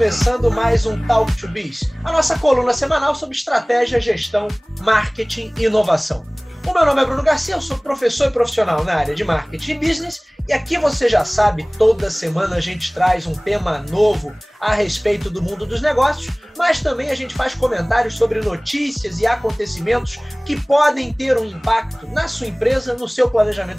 começando mais um Talk to Biz, a nossa coluna semanal sobre estratégia, gestão, marketing e inovação. O meu nome é Bruno Garcia, eu sou professor e profissional na área de marketing e business, e aqui você já sabe, toda semana a gente traz um tema novo a respeito do mundo dos negócios, mas também a gente faz comentários sobre notícias e acontecimentos que podem ter um impacto na sua empresa, no seu planejamento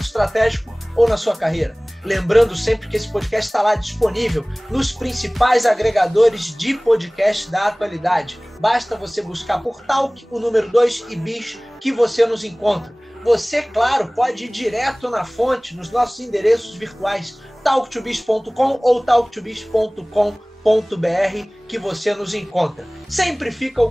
estratégico ou na sua carreira. Lembrando sempre que esse podcast está lá disponível nos principais agregadores de podcast da atualidade. Basta você buscar por Talk, o número 2 e Bis, que você nos encontra. Você, claro, pode ir direto na fonte, nos nossos endereços virtuais, talktobis.com ou talktobis.com br que você nos encontra. Sempre fica o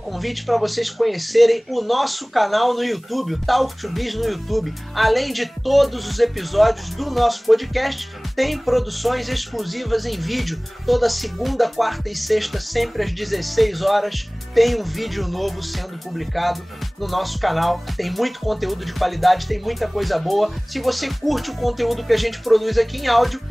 convite para vocês conhecerem o nosso canal no YouTube, o Talk Biz no YouTube. Além de todos os episódios do nosso podcast, tem produções exclusivas em vídeo. Toda segunda, quarta e sexta, sempre às 16 horas, tem um vídeo novo sendo publicado no nosso canal. Tem muito conteúdo de qualidade, tem muita coisa boa. Se você curte o conteúdo que a gente produz aqui em áudio,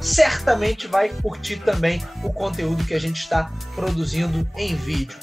certamente vai curtir também o conteúdo que a gente está produzindo em vídeo.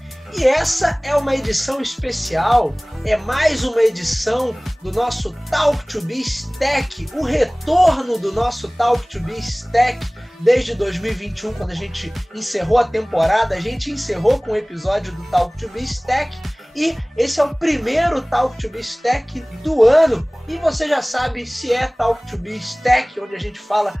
E essa é uma edição especial, é mais uma edição do nosso Talk to Be Stack, o retorno do nosso Talk to Be Stack desde 2021, quando a gente encerrou a temporada, a gente encerrou com o episódio do Talk to Stack e esse é o primeiro Talk to Stack do ano. E você já sabe se é Talk to Stack, onde a gente fala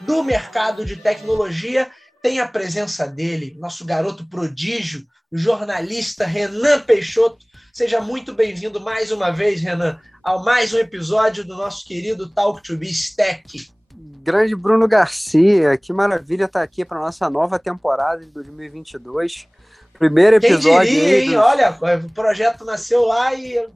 do mercado de tecnologia tem a presença dele, nosso garoto prodígio, jornalista Renan Peixoto. Seja muito bem-vindo mais uma vez, Renan, ao mais um episódio do nosso querido Talk to Be Stack. Grande Bruno Garcia, que maravilha estar aqui para nossa nova temporada de 2022. Primeiro episódio. Quem diria, hein? Olha, o projeto nasceu lá e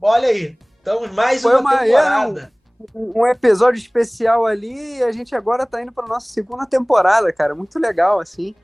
olha aí, estamos mais Foi uma, uma temporada um episódio especial ali e a gente agora tá indo para nossa segunda temporada, cara. Muito legal, assim.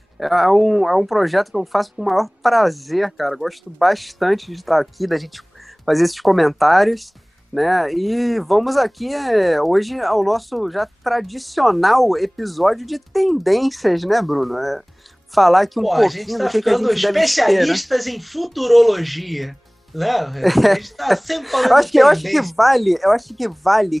É um, é um projeto que eu faço com o maior prazer, cara. Gosto bastante de estar aqui, da gente fazer esses comentários, né? E vamos aqui é, hoje ao nosso já tradicional episódio de tendências, né, Bruno? É, falar aqui um Pô, pouquinho tá do que, que a gente especialistas ter, né? em futurologia. Não, a gente tá sempre falando eu acho que, eu acho que vale, eu acho que vale,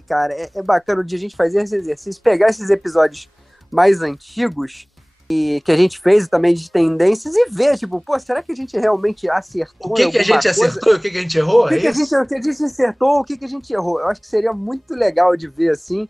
cara. É, é bacana o dia a gente fazer esse exercício, pegar esses episódios mais antigos e que a gente fez também de tendências e ver, tipo, pô, será que a gente realmente acertou? O que, que a gente coisa? acertou e o que, que a gente errou? O que, é que, a gente, o que a gente acertou, o que, que a gente errou? Eu acho que seria muito legal de ver assim.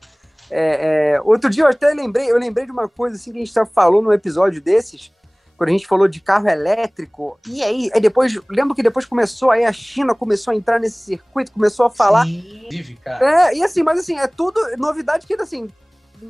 É, é... Outro dia eu até lembrei, eu lembrei de uma coisa assim que a gente falou num episódio desses, quando a gente falou de carro elétrico, e aí, aí depois, lembro que depois começou, aí a China começou a entrar nesse circuito, começou a falar. Sim, cara. É, e assim, mas assim, é tudo novidade que, assim,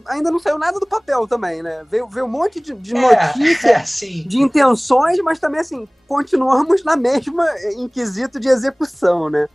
ainda não saiu nada do papel também, né? Veio, veio um monte de, de é, notícia, é, de intenções, mas também, assim, continuamos na mesma inquisito de execução, né?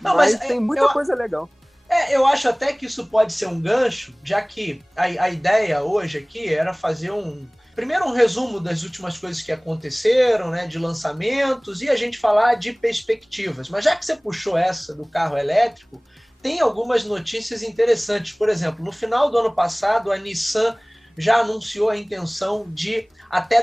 Não, mas, mas tem muita eu, coisa legal. É, eu acho até que isso pode ser um gancho, já que a, a ideia hoje aqui era fazer um Primeiro, um resumo das últimas coisas que aconteceram, né, de lançamentos, e a gente falar de perspectivas. Mas já que você puxou essa do carro elétrico, tem algumas notícias interessantes. Por exemplo, no final do ano passado, a Nissan já anunciou a intenção de, até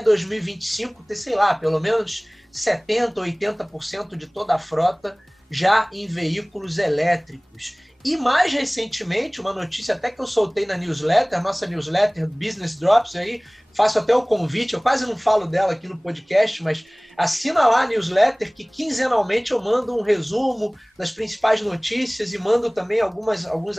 2025, ter, sei lá, pelo menos 70%, 80% de toda a frota já em veículos elétricos. E mais recentemente, uma notícia até que eu soltei na newsletter, nossa newsletter Business Drops aí, faço até o convite, eu quase não falo dela aqui no podcast, mas assina lá a newsletter que quinzenalmente eu mando um resumo das principais notícias e mando também algumas, alguns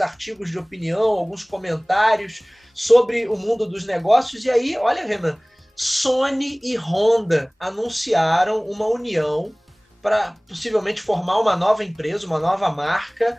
artigos de opinião, alguns comentários sobre o mundo dos negócios. E aí, olha, Renan, Sony e Honda anunciaram uma união para possivelmente formar uma nova empresa, uma nova marca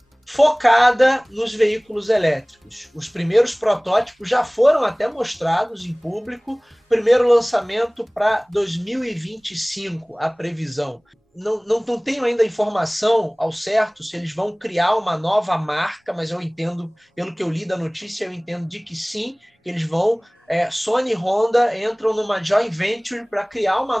focada nos veículos elétricos. Os primeiros protótipos já foram até mostrados em público, primeiro lançamento para 2025, a previsão. não, não, não tenho ainda informação ao certo se eles vão criar uma nova marca, mas eu entendo, pelo que eu li da notícia, eu entendo de que sim, que eles vão. É, Sony e Honda entram numa joint venture para criar uma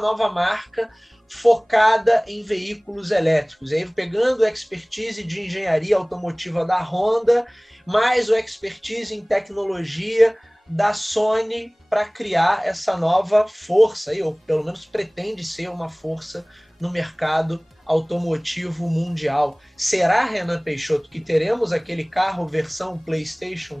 nova marca focada em veículos elétricos. E aí, pegando a expertise de engenharia automotiva da Honda, mais o expertise em tecnologia da Sony para criar essa nova força, aí, ou pelo menos pretende ser uma força no mercado automotivo mundial. Será, Renan Peixoto, que teremos aquele carro versão PlayStation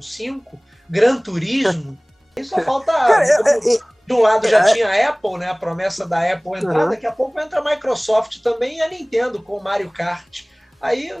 5, Gran Turismo? Isso só falta. Cara, eu, eu, de um lado já é, tinha a Apple, né? A promessa da Apple entrar, uhum. daqui a pouco entra a Microsoft também e a Nintendo com o Mario Kart. Aí. é,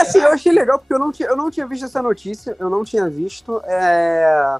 assim, eu achei legal porque eu não, tinha, eu não tinha visto essa notícia, eu não tinha visto. É,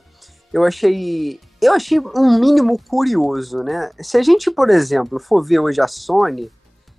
eu achei. Eu achei um mínimo curioso, né? Se a gente, por exemplo, for ver hoje a Sony,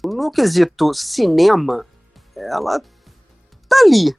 no quesito cinema, ela tá ali.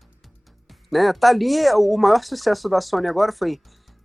Né? Tá ali, o maior sucesso da Sony agora foi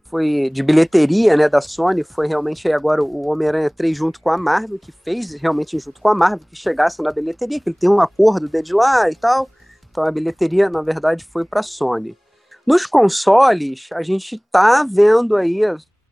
foi de bilheteria, né, da Sony, foi realmente agora o Homem-Aranha 3 junto com a Marvel, que fez realmente junto com a Marvel, que chegasse na bilheteria, que ele tem um acordo desde lá e tal. Então a bilheteria, na verdade, foi para a Sony. Nos consoles, a gente tá vendo aí,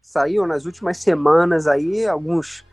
saiu nas últimas semanas aí alguns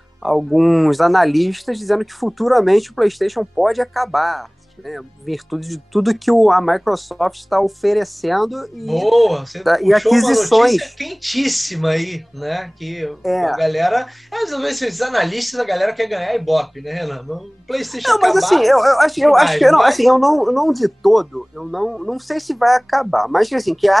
alguns analistas dizendo que futuramente o PlayStation pode acabar, né, virtude de tudo que o, a Microsoft está oferecendo e, Boa, você tá, e aquisições. Quentíssima aí, né? Que é. a galera. Às vezes, esses analistas, a galera quer ganhar Ibope, né, Renan? O PlayStation Não, mas acabar, assim, eu, eu acho, eu acho que não, assim, eu não, não de todo, eu não, não sei se vai acabar, mas assim, que a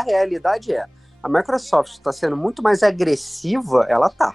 realidade é. A Microsoft está sendo muito mais agressiva, ela tá.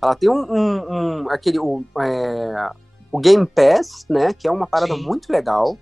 Ela tem um, um, um aquele, um, é, o Game Pass, né? Que é uma parada Sim. muito legal.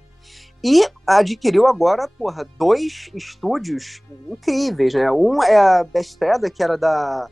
E adquiriu agora, porra, dois estúdios incríveis, né? Um é a Bethesda, que era da,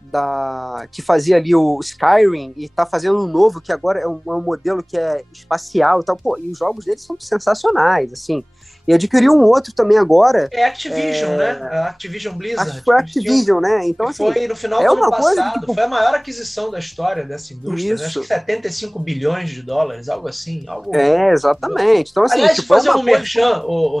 da que fazia ali o Skyrim e tá fazendo um novo que agora é um, é um modelo que é espacial e tal. Pô, e os jogos deles são sensacionais, assim. E adquiriu um outro também agora. É Activision, é... né? A Activision Blizzard. Acho que foi Activision, né? Então, assim. Foi no final é do ano passado. Que, tipo... Foi a maior aquisição da história dessa indústria. Né? Acho que 75 bilhões de dólares, algo assim. Algo... É, exatamente. Então, assim. Aliás, tipo, fazer é um coisa... merchan, o, o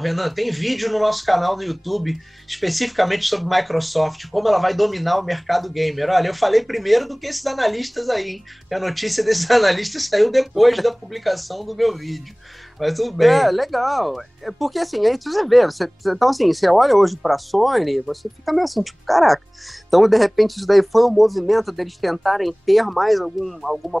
Renan, tem vídeo no nosso canal no YouTube especificamente sobre Microsoft, como ela vai dominar o mercado gamer. Olha, eu falei primeiro do que esses analistas aí, hein? A notícia desses analistas saiu depois da publicação do meu vídeo. Mas tudo bem. É, legal. É porque assim, aí você vê, você, então assim, você olha hoje para a Sony, você fica meio assim, tipo, caraca. Então, de repente, isso daí foi um movimento deles tentarem ter mais algum, alguma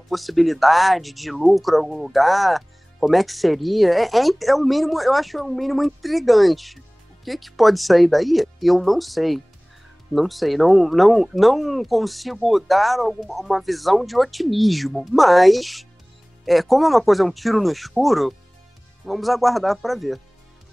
possibilidade de lucro em algum lugar. Como é que seria? É, é, é um mínimo, eu acho um mínimo intrigante. O que, que pode sair daí? Eu não sei. Não sei, não, não, não consigo dar alguma, uma visão de otimismo, mas é, como é uma coisa, um tiro no escuro, Vamos aguardar para ver.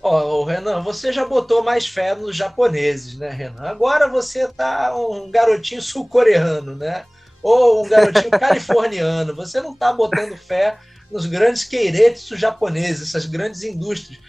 Ó, oh, Renan, você já botou mais fé nos japoneses, né, Renan? Agora você tá um garotinho sul-coreano, né? Ou um garotinho californiano. Você não tá botando fé nos grandes queiretsu japoneses, essas grandes indústrias.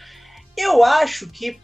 Eu acho que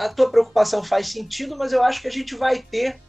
a tua preocupação faz sentido, mas eu acho que a gente vai ter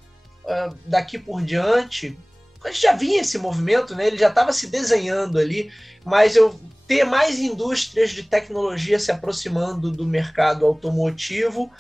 uh, daqui por diante. A gente já vinha esse movimento, né? Ele já estava se desenhando ali, mas eu ter mais indústrias de tecnologia se aproximando do mercado automotivo,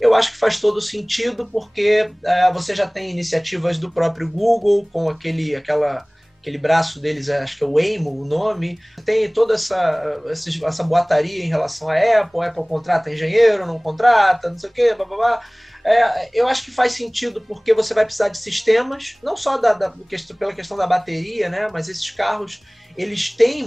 eu acho que faz todo sentido, porque é, você já tem iniciativas do próprio Google, com aquele, aquela, aquele braço deles, é, acho que é o Waymo, o nome, tem toda essa, essa boataria em relação à Apple, a Apple contrata engenheiro, não contrata, não sei o quê, blá, blá, blá. É, eu acho que faz sentido porque você vai precisar de sistemas, não só da, da, pela questão da bateria, né, mas esses carros eles têm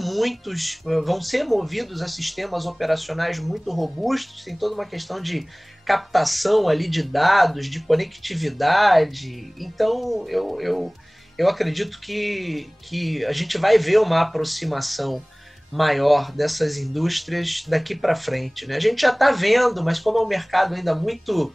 muitos, vão ser movidos a sistemas operacionais muito robustos, tem toda uma questão de captação ali de dados, de conectividade. Então, eu, eu, eu acredito que, que a gente vai ver uma aproximação maior dessas indústrias daqui para frente. Né? A gente já está vendo, mas como é um mercado ainda muito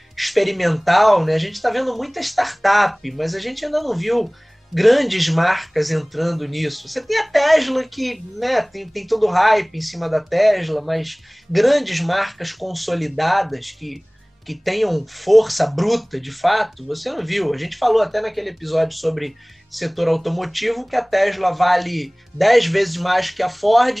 experimental, né? a gente está vendo muita startup, mas a gente ainda não viu grandes marcas entrando nisso. Você tem a Tesla que né, tem, tem todo o hype em cima da Tesla, mas grandes marcas consolidadas que, que tenham força bruta de fato, você não viu. A gente falou até naquele episódio sobre setor automotivo que a Tesla vale 10 vezes mais que a Ford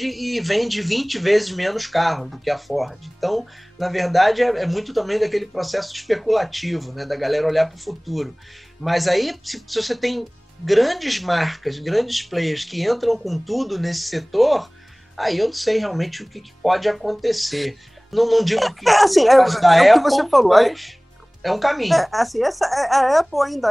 e vende 20 vezes menos carro do que a Ford. Então, na verdade, é, é muito também daquele processo especulativo, né, da galera olhar para o futuro. Mas aí, se, se você tem grandes marcas, grandes players que entram com tudo nesse setor, aí eu não sei realmente o que, que pode acontecer. Não, não digo que é, assim, é, da é Apple, o que você falou, mas é um caminho. É, assim, essa, é, a Apple ainda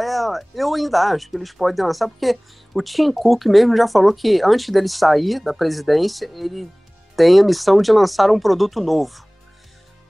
é. Eu ainda acho que eles podem lançar, porque o Tim Cook mesmo já falou que antes dele sair da presidência, ele tem a missão de lançar um produto novo.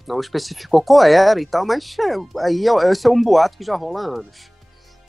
Não especificou qual era e tal, mas é, aí é, esse é um boato que já rola há anos.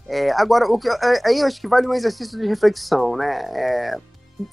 É, agora, o que, aí eu acho que vale um exercício de reflexão, né? É,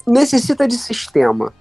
necessita de sistema.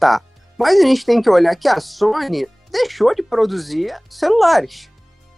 Tá. Mas a gente tem que olhar que a Sony deixou de produzir celulares.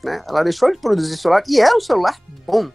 Né? Ela deixou de produzir celular e era um celular bom.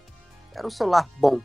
Era um celular bom.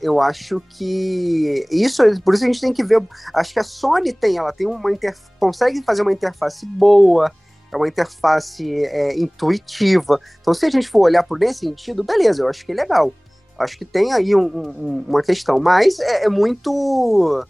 Eu acho que isso, por isso a gente tem que ver. Acho que a Sony tem, ela tem uma inter, consegue fazer uma interface boa, é uma interface é, intuitiva. Então, se a gente for olhar por nesse sentido, beleza, eu acho que é legal. Acho que tem aí um, um, uma questão, mas é, é muito,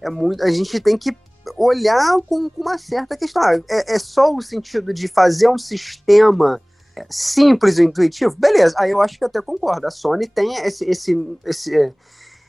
é muito. A gente tem que olhar com, com uma certa questão. Ah, é, é, só o sentido de fazer um sistema simples e intuitivo? Beleza, aí eu acho que até concordo. A Sony tem esse, esse, esse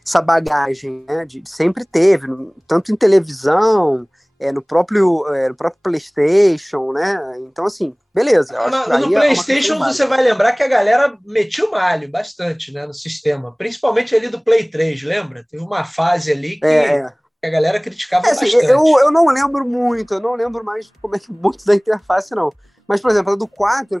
essa bagagem, né? De, sempre teve, tanto em televisão, é, no, próprio, é, no próprio PlayStation, né? Então, assim, beleza. No, no é PlayStation você vai lembrar que a galera metiu malho bastante né, no sistema, principalmente ali do Play 3, lembra? Teve uma fase ali que. A galera criticava é, assim, bastante. Eu, eu não lembro muito, eu não lembro mais como é que muito da interface, não. Mas, por exemplo, a do 4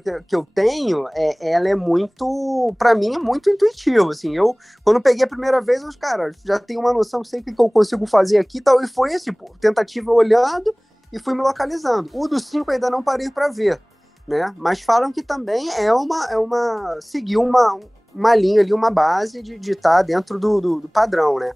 que, que eu tenho, é, ela é muito, para mim, é muito intuitivo, assim, eu, quando peguei a primeira vez, eu, cara, já tenho uma noção, sei o que eu consigo fazer aqui e tal, e foi esse, tipo, tentativa olhando e fui me localizando. O do 5 ainda não parei para ver, né, mas falam que também é uma, é uma, seguir uma, uma linha ali, uma base de estar tá dentro do, do, do padrão, né.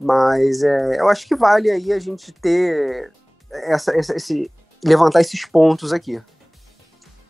Mas é, eu acho que vale aí a gente ter essa, essa, esse levantar esses pontos aqui.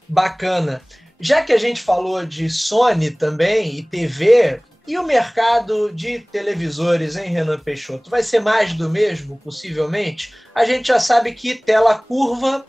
Bacana. Já que a gente falou de Sony também e TV, e o mercado de televisores, hein, Renan Peixoto? Vai ser mais do mesmo, possivelmente? A gente já sabe que tela curva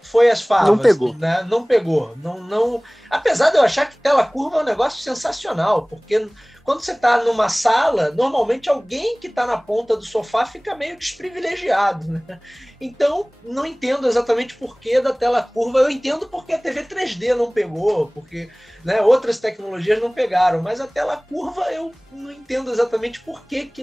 foi as favas. Não pegou. Né? Não pegou. Não, não... Apesar de eu achar que tela curva é um negócio sensacional, porque quando você está numa sala, normalmente alguém que está na ponta do sofá fica meio desprivilegiado. Né? Então, não entendo exatamente por que da tela curva. Eu entendo porque a TV 3D não pegou, porque né, outras tecnologias não pegaram, mas a tela curva eu não entendo exatamente por que, que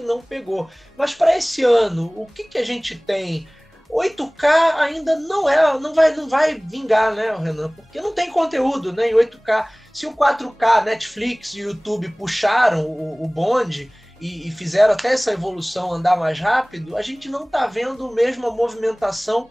não pegou. Mas para esse ano, o que, que a gente tem? 8K ainda não é, não vai, não vai vingar, né, Renan? Porque não tem conteúdo, né, em 8K. Se o 4K, Netflix e YouTube puxaram o, o bonde e, e, fizeram até essa evolução andar mais rápido, a gente não está vendo a mesma movimentação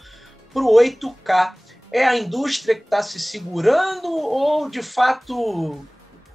para o 8K. É a indústria que está se segurando ou, de fato,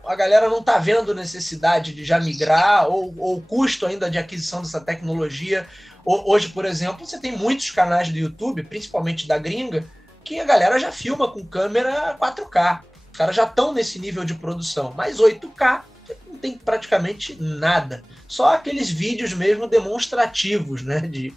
a galera não está vendo necessidade de já migrar ou, ou o custo ainda de aquisição dessa tecnologia Hoje, por exemplo, você tem muitos canais do YouTube, principalmente da gringa, que a galera já filma com câmera 4K. Os caras já estão nesse nível de produção. Mas 8K não tem praticamente nada. Só aqueles vídeos mesmo demonstrativos né, de,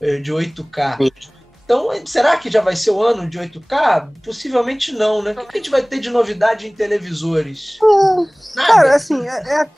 eh, de 8K. Então, será que já vai ser o ano de 8K? Possivelmente não, né? O que a gente vai ter de novidade em televisores? Hum. Cara, assim, é, é,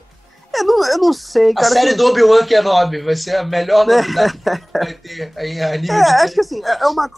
eu não, eu não sei, cara. A série do Obi-Wan Kenobi vai ser a melhor novidade que vai ter aí a nível é, de... Acho que assim, é uma,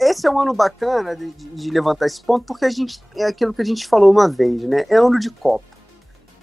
esse é um ano bacana de, de, de, levantar esse ponto, porque a gente é aquilo que a gente falou uma vez, né? É ano de Copa.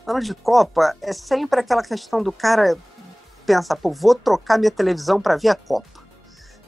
Ano de Copa é sempre aquela questão do cara pensar, pô, vou trocar minha televisão para ver a Copa.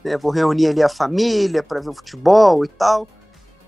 Né? Vou reunir ali a família para ver o futebol e tal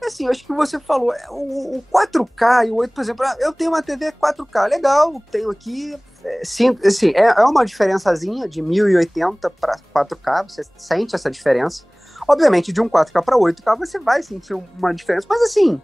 assim, acho que você falou, é, o, o 4K e o 8, por exemplo, eu tenho uma TV 4K, legal, tenho aqui, é, sim, assim, é, é uma diferençazinha de 1080 para 4K, você sente essa diferença. Obviamente, de um 4K para 8K você vai sentir uma diferença, mas assim,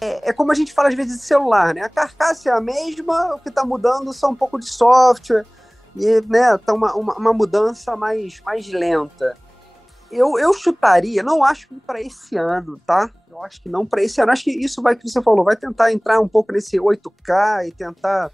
é, é, como a gente fala às vezes de celular, né? A carcaça é a mesma, o que está mudando são um pouco de software e, né, tá uma, uma, uma mudança mais, mais lenta. Eu, eu chutaria, não acho que para esse ano, tá? Eu acho que não para esse ano. Acho que isso vai que você falou, vai tentar entrar um pouco nesse 8K e tentar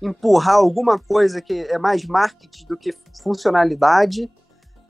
empurrar alguma coisa que é mais marketing do que funcionalidade.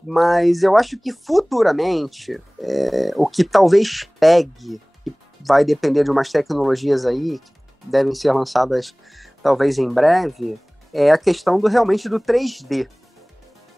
Mas eu acho que futuramente é, o que talvez pegue, que vai depender de umas tecnologias aí que devem ser lançadas talvez em breve, é a questão do realmente do 3D.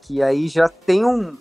Que aí já tem um,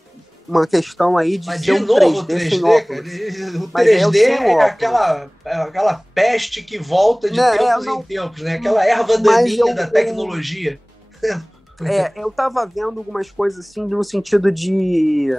uma questão aí de Mas ser de um novo 3D, 3D, sem óculos. o Mas é 3D o sem é, óculos. aquela, é aquela peste que volta de Não, é, tempos não. em tempos, né? Aquela erva daninha da eu- tecnologia. É, eu tava vendo algumas coisas assim no sentido de,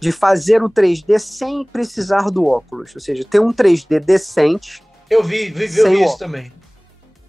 de fazer o 3D sem precisar do óculos. Ou seja, ter um 3D decente. Eu vi, vi, vi, eu vi isso também.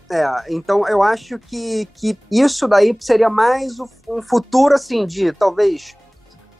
É, então eu acho que, que isso daí seria mais um futuro assim de talvez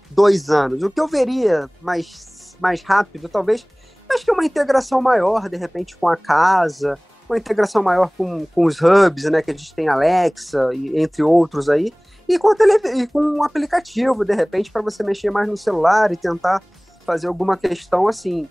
dois anos. O que eu veria mais, mais rápido, talvez, acho que é uma integração maior, de repente, com a casa, uma integração maior com, com os hubs, né? Que a gente tem Alexa, e, entre outros aí, e com, a tele, e com um aplicativo, de repente, para você mexer mais no celular e tentar fazer alguma questão assim.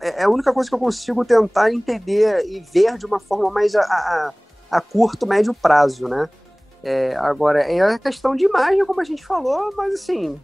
É, é a única coisa que eu consigo tentar entender e ver de uma forma mais a, a, a curto, médio prazo, né? É, agora, é a questão de imagem, como a gente falou, mas assim,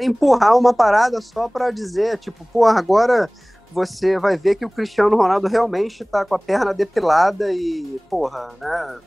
empurrar uma parada só para dizer, tipo, pô, agora você vai ver que o Cristiano Ronaldo realmente tá com a perna depilada e, porra, né?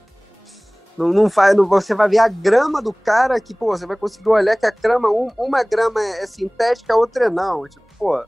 Não, não faz, não, você vai ver a grama do cara que, pô, você vai conseguir olhar que a grama, um- uma grama é sintética, a outra é não. Tipo, pô,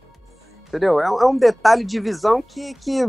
entendeu? É, é um detalhe de visão que, que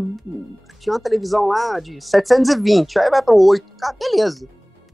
tinha uma televisão lá de 720, aí vai para 8K, beleza.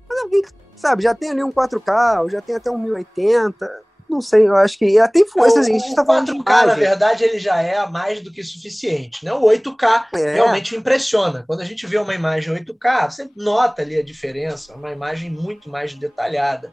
Mas eu vi que, sabe, já tem ali um 4K, ou já tem até um 1080, não sei, eu acho que até influência, assim, a gente o tá falando de 4K, na verdade, ele já é mais do que suficiente. Né? O 8K É. realmente impressiona. Quando a gente vê uma imagem 8K, você nota ali a diferença, uma imagem muito mais detalhada.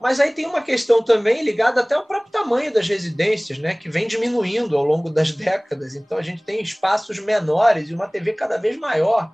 Mas aí tem uma questão também ligada até ao próprio tamanho das residências, né, que vem diminuindo ao longo das décadas. Então a gente tem espaços menores e uma TV cada vez maior.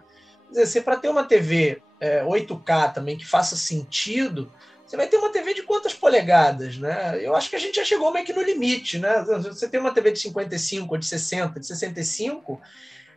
Quer dizer, para ter uma TV é, 8K também que faça sentido, você vai ter uma TV de quantas polegadas, né? Eu acho que a gente já chegou meio que no limite, né? Você tem uma TV de 55, ou de 60, de 65,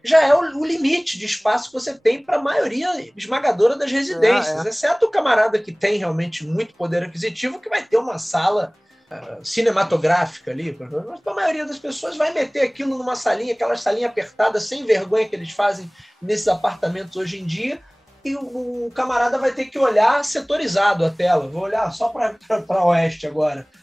já é o, o limite de espaço que você tem para a maioria esmagadora das residências, É, exceto o camarada que tem realmente muito poder aquisitivo, que vai ter uma sala ah, cinematográfica ali. Mas para a maioria das pessoas vai meter aquilo numa salinha, aquela salinha apertada, sem vergonha que eles fazem nesses apartamentos hoje em dia, e o, o camarada vai ter que olhar setorizado a tela. Vou olhar só para oeste agora,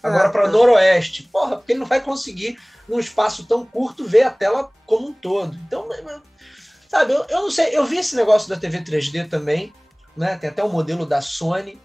agora É, para é. noroeste. Porra, porque ele não vai conseguir, num espaço tão curto, ver a tela como um todo. Então, sabe, eu, eu não sei, eu vi esse negócio da TV 3D também, né? Tem até o modelo da Sony.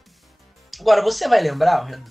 Agora, você vai lembrar, Renan,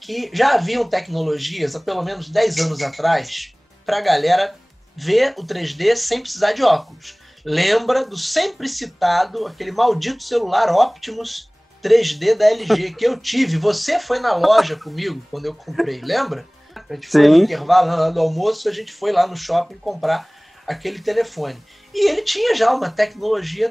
que já haviam tecnologias há pelo menos 10 anos atrás para a galera ver o 3D sem precisar de óculos. Lembra do sempre citado, aquele maldito celular Optimus 3D da LG que eu tive. Você foi na loja comigo quando eu comprei, lembra? A gente foi no Sim. intervalo do almoço, a gente foi lá no shopping comprar aquele telefone. E ele tinha já uma tecnologia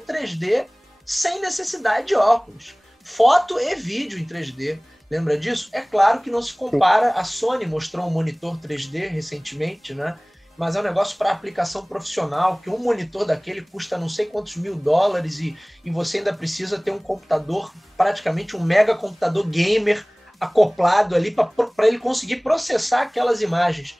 3D sem necessidade de óculos. Foto e vídeo em 3D. Lembra disso? É claro que não se compara. A Sony mostrou um monitor 3D recentemente, né? Mas é um negócio para aplicação profissional, que um monitor daquele custa não sei quantos mil dólares e, e você ainda precisa ter um computador, praticamente um mega computador gamer acoplado ali para ele conseguir processar aquelas imagens.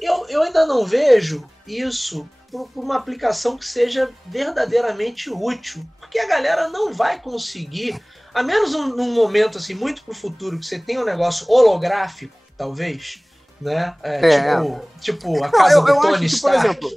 Eu, eu ainda não vejo isso por, uma aplicação que seja verdadeiramente útil, porque a galera não vai conseguir, a menos num, num momento assim muito para o futuro que você tem um negócio holográfico, talvez, né? É, É. Tipo, tipo a Não, casa eu- do eu Tony acho que, por Stark. exemplo,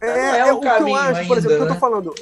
Não é o o que caminho eu acho, por ainda, exemplo, que eu né? tô falando.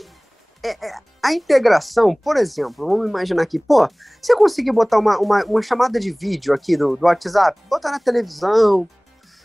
É, é, a integração, por exemplo, vamos imaginar aqui, pô, você conseguir botar uma, uma, uma chamada de vídeo aqui do, do WhatsApp, botar na televisão,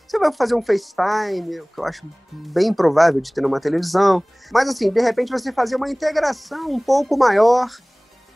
você vai fazer um FaceTime, o que eu acho bem provável de ter numa televisão, mas assim, de repente você fazer uma integração um pouco maior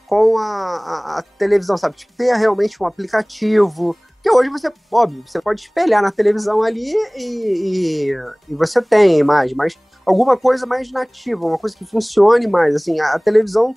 com a, a, a televisão, sabe? Tipo, ter realmente um aplicativo, que hoje você, óbvio, você pode espelhar na televisão ali e, e, e você tem a imagem, mas alguma coisa mais nativa, uma coisa que funcione mais. Assim, a, a televisão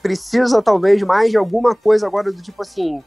precisa talvez mais de alguma coisa agora do tipo assim,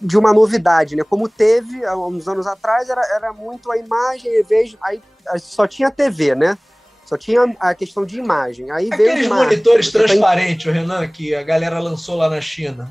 de uma novidade, né? Como teve há uns anos atrás, era, era muito a imagem, e vejo, aí só tinha TV, né? Só tinha a questão de imagem. Aí Aqueles veio monitores transparentes, tem... Renan, que a galera lançou lá na China.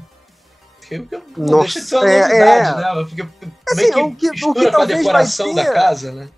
Não Nossa, deixa de ser uma é, novidade, é. né? Porque assim, meio que o que, o que a decoração ter... da casa, né?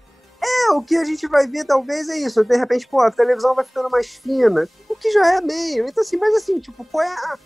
É, o que a gente vai ver talvez é isso. De repente, pô, a televisão vai ficando mais fina, o que já é meio. Então, assim, mas assim, tipo, qual é a,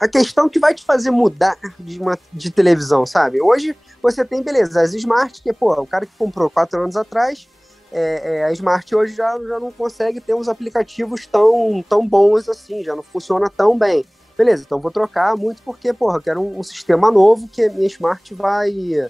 a questão que vai te fazer mudar de, uma, de televisão, sabe? Hoje você tem, beleza, as Smart, que, pô, o cara que comprou quatro anos atrás, é, é, a Smart hoje já, já não consegue ter uns aplicativos tão, tão bons assim, já não funciona tão bem. Beleza, então vou trocar muito porque, porra, eu quero um, um sistema novo que a minha Smart vai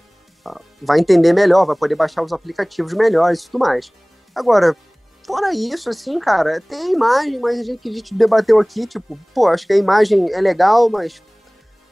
vai entender melhor, vai poder baixar os aplicativos melhores e tudo mais. Agora, fora isso, assim, cara, tem a imagem, mas a gente que a gente debateu aqui, tipo, pô, acho que a imagem é legal, mas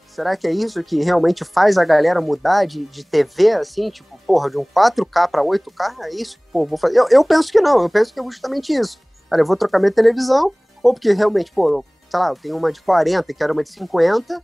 será que é isso que realmente faz a galera mudar de, de TV, assim, tipo, porra, de um 4K para 8K? É isso? Pô, vou fazer. Eu, eu penso que não, eu penso que é justamente isso. Cara, eu vou trocar minha televisão, ou porque realmente, pô, sei lá, eu tenho uma de 40 e quero uma de 50,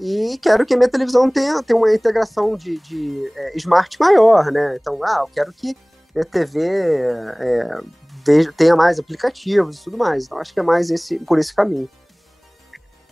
e quero que a minha televisão tenha, tenha uma integração de, de é, smart maior, né? Então, ah, eu quero que minha TV é, veja, tenha mais aplicativos e tudo mais. Então, acho que é mais esse, por esse caminho.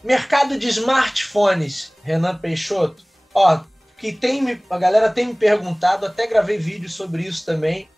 Mercado de smartphones, Renan Peixoto. Ó, que tem, a galera tem me perguntado, até gravei vídeo sobre isso também.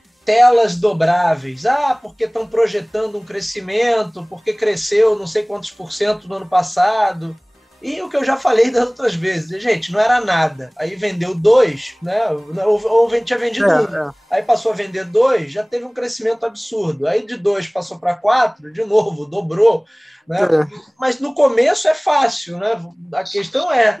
Telas dobráveis. Ah, porque estão projetando um crescimento, porque cresceu não sei quantos por cento no ano passado. E o que eu já falei das outras vezes, gente, não era nada. Aí vendeu dois, né? Ou, ou tinha vendido é, um. É. Aí passou a vender dois, já teve um crescimento absurdo. Aí de dois passou para quatro, de novo, dobrou. Né? É. Mas no começo é fácil, né? A questão é,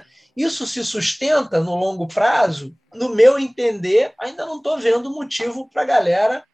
isso se sustenta no longo prazo? No meu entender, ainda não estou vendo motivo para a galera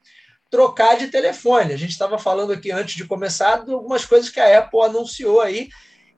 trocar de telefone. A gente estava falando aqui antes de começar de algumas coisas que a Apple anunciou aí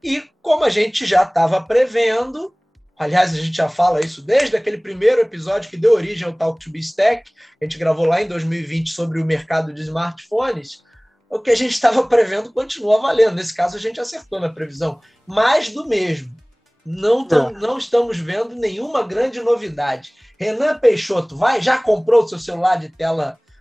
e como a gente já estava prevendo, aliás, a gente já fala isso desde aquele primeiro episódio que deu origem ao Talk to Be Stack, a gente gravou lá em 2020 sobre o mercado de smartphones, o que a gente estava prevendo continua valendo. Nesse caso, a gente acertou na previsão. Mais do mesmo. Não, tam, é. não estamos vendo nenhuma grande novidade. Renan Peixoto, vai, já comprou o seu celular de tela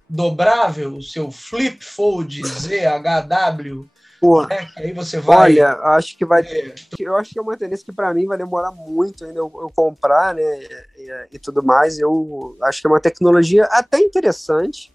dobrável, o seu Flip Fold ZHW Pô, é, aí você vai. Olha, acho que vai. É. Eu acho que é uma tendência que para mim vai demorar muito ainda eu, eu comprar, né? E, e, tudo mais. Eu acho que é uma tecnologia até interessante,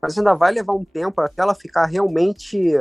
mas ainda vai levar um tempo até ela ficar realmente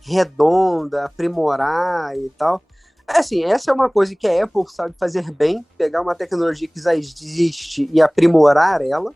redonda, aprimorar e tal. É assim, essa é uma coisa que a Apple sabe fazer bem, pegar uma tecnologia que já existe e aprimorar ela.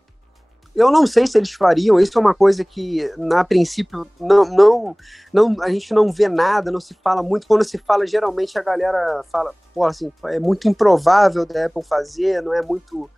Eu não sei se eles fariam, isso é uma coisa que, na princípio, não, não, não, a gente não vê nada, não se fala muito. Quando se fala, geralmente a galera fala, pô, assim, é muito improvável da Apple fazer, não é muito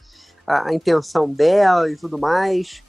a, a intenção dela e tudo mais.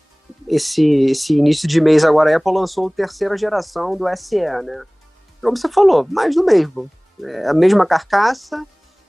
Esse, esse início de mês agora, a Apple lançou a terceira geração do SE, né? Como você falou, mais do mesmo. É a mesma carcaça,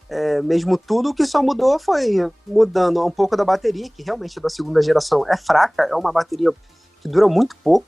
é, mesmo tudo, o que só mudou foi mudando um pouco da bateria, que realmente da segunda geração é fraca, é uma bateria que dura muito pouco,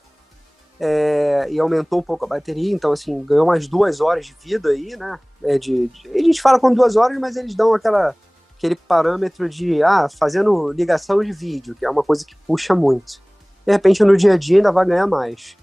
é, e aumentou um pouco a bateria, então assim, ganhou umas duas horas de vida aí, né? É de, de, a gente fala com duas horas, mas eles dão aquela, aquele parâmetro de, ah, fazendo ligação de vídeo, que é uma coisa que puxa muito. De repente, no dia a dia ainda vai ganhar mais.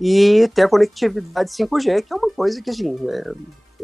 E ter a conectividade 5G, que é uma coisa que, assim, é,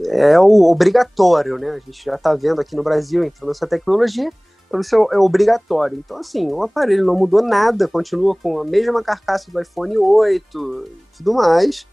é o obrigatório, né? A gente já está vendo aqui no Brasil entrando essa tecnologia, então isso é, é obrigatório. Então, assim, o aparelho não mudou nada, continua com a mesma carcaça do iPhone 8 e tudo mais.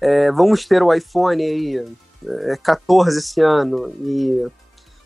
É, vamos ter o iPhone aí é, 14 esse ano e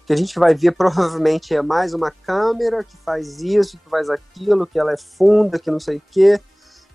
que a gente vai ver provavelmente é mais uma câmera que faz isso, que faz aquilo, que ela é funda, que não sei o quê.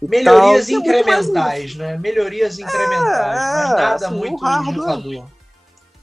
Melhorias tal. incrementais, né? Melhorias incrementais, é, mas nada assim, muito inovador.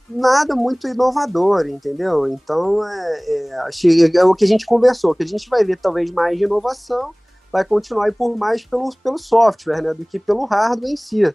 Nada muito inovador, entendeu? Então, é, é, é, o que a gente conversou, que a gente vai ver talvez mais de inovação, vai continuar por mais pelo, pelo software, né, do que pelo hardware em si.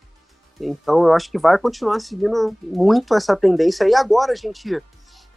Então, eu acho que vai continuar seguindo muito essa tendência. E agora a gente,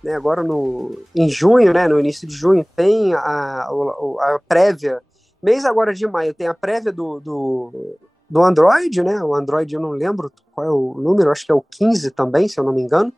né, agora no, em junho, né, no início de junho, tem a, a prévia Mês agora de maio tem a prévia do, do, do Android, né? O Android eu não lembro qual é o número, acho que é o 15 também, se eu não me engano.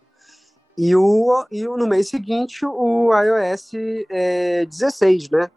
e, o, e no mês seguinte o iOS é, 16, né?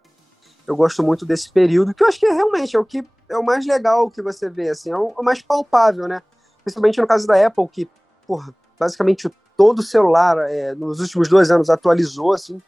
Eu gosto muito desse período, que eu acho que é, realmente é o que é o mais legal que você vê, assim, é o, é mais palpável, né? Principalmente no caso da Apple, que, porra, basicamente todo o celular é, nos últimos dois anos atualizou, assim,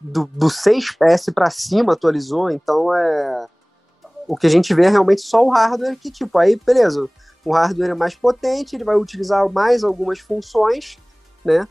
do, do 6S para cima atualizou, então é o que a gente vê é realmente só o hardware que, tipo, aí, beleza, o hardware é mais potente, ele vai utilizar mais algumas funções, né?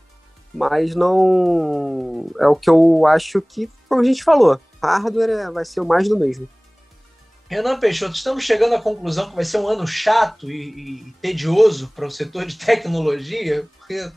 Mas não é o que eu acho que, como a gente falou, hardware é, vai ser o mais do mesmo. Renan Peixoto, estamos chegando à conclusão que vai ser um ano chato e, e tedioso para o setor de tecnologia, porque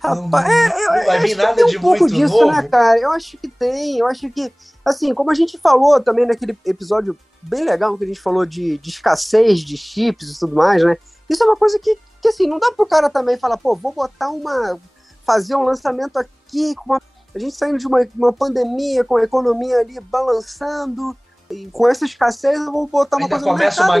Rapaz, não, é, não vai vir nada um pouco muito disso, né, novo. né, cara? Eu acho que tem, eu acho que, assim, como a gente falou também naquele episódio bem legal que a gente falou de, de escassez de chips e tudo mais, né? Isso é uma coisa que, que assim, não dá pro cara também falar, pô, vou botar uma. fazer um lançamento aqui com uma. A gente saindo de uma, uma pandemia, com a economia ali balançando, e com essa escassez eu vou botar uma Ainda coisa começa uma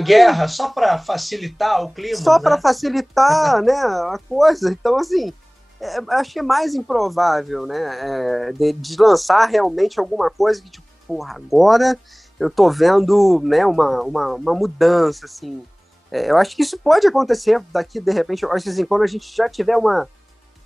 guerra só para facilitar o clima. Só né? para facilitar, né, a coisa. Então, assim, é, acho que é mais improvável, né? É, de, de, lançar realmente alguma coisa que, tipo, porra, agora eu tô vendo né, uma, uma, uma mudança, assim. É, eu acho que isso pode acontecer daqui, de repente, acho que assim, quando a gente já tiver uma,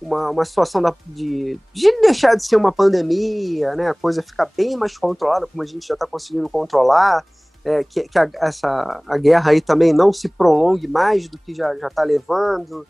uma, uma situação da, de, de deixar de ser uma pandemia, né? A coisa ficar bem mais controlada, como a gente já está conseguindo controlar, é, que, que a, essa, a guerra aí também não se prolongue mais do que já está levando.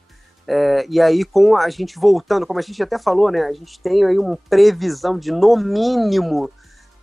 É, e aí, com a gente voltando, como a gente até falou, né? A gente tem aí uma previsão de, no mínimo,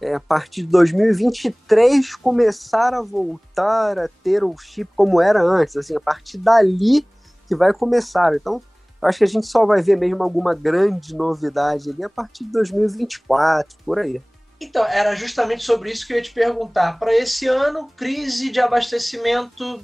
é, a partir de 2023, começar a voltar a ter o chip como era antes. Assim, a partir dali que vai começar. Então, acho que a gente só vai ver mesmo alguma grande novidade ali a partir de 2024, por aí. Então, era justamente sobre isso que eu ia te perguntar. Para esse ano, crise de abastecimento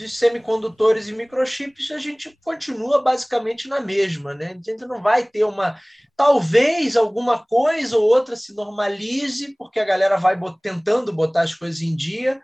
de semicondutores e microchips, a gente continua basicamente na mesma, né? A gente não vai ter uma. Talvez alguma coisa ou outra se normalize, porque a galera vai tentando botar as coisas em dia,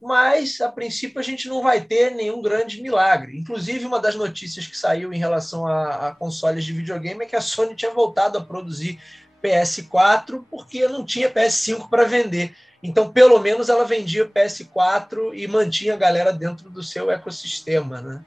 mas a princípio a gente não vai ter nenhum grande milagre. Inclusive, uma das notícias que saiu em relação a, a consoles de videogame é que a Sony tinha voltado a produzir PS4 porque não tinha PS5 para vender. Então, pelo menos ela vendia o PS4 e mantinha a galera dentro do seu ecossistema, né?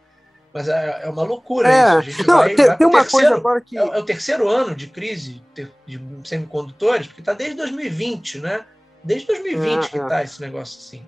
Mas é, é uma loucura é. isso. Não, vai, tem, vai tem uma terceiro, coisa agora que. É, é, o terceiro ano de crise de semicondutores, porque está desde 2020, né? Desde 2020 é, que está é. esse negócio assim.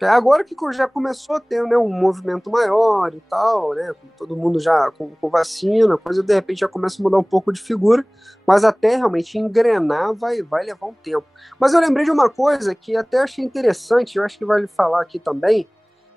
É agora que já começou a ter né, um movimento maior e tal, né? Todo mundo já com, com, vacina, coisa de repente já começa a mudar um pouco de figura, mas até realmente engrenar vai, vai levar um tempo. Mas eu lembrei de uma coisa que até achei interessante, eu acho que vale falar aqui também.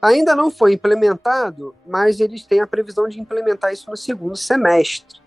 Ainda não foi implementado, mas eles têm a previsão de implementar isso no segundo semestre,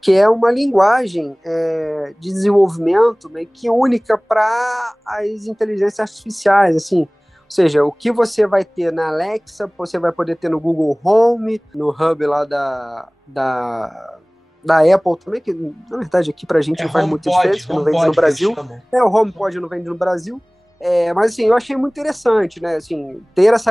que é uma linguagem é, de desenvolvimento meio que única para as inteligências artificiais, assim ou seja, o que você vai ter na Alexa, você vai poder ter no Google Home, no hub lá da, da, da Apple também, que na verdade aqui pra gente é, não faz muito diferença, não vende no Brasil. É, o HomePod não vende no Brasil. É, mas assim, eu achei muito interessante, né? Assim, ter essa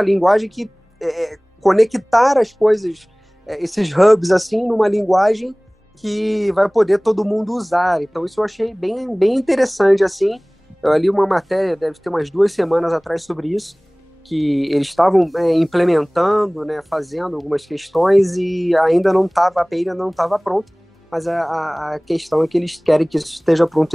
linguagem que é, é conectar as coisas, é, esses hubs assim, numa linguagem que vai poder todo mundo usar. Então isso eu achei bem, bem interessante assim. Eu li uma matéria, deve ter umas duas semanas atrás, sobre isso, que eles estavam é, implementando, né, fazendo algumas questões e ainda não estava, a API ainda não estava pronta, mas a, a, questão é que eles querem que isso esteja pronto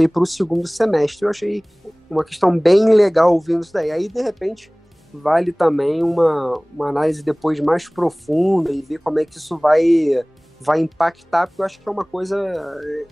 aí para o segundo semestre. Eu achei uma questão bem legal ouvindo isso daí. Aí, de repente, vale também uma, uma análise depois mais profunda e ver como é que isso vai vai impactar, porque eu acho que é uma coisa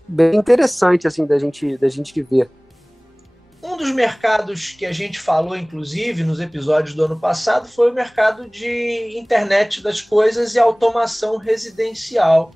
bem interessante assim da gente da gente ver. Um dos mercados que a gente falou, inclusive, nos episódios do ano passado, foi o mercado de internet das coisas e automação residencial.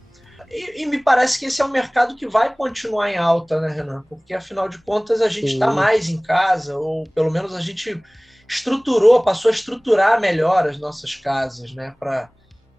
E, e me parece que esse é um mercado que vai continuar em alta, né, Renan? Porque, afinal de contas, a gente está mais em casa, ou pelo menos a gente estruturou, passou a estruturar melhor as nossas casas, né, para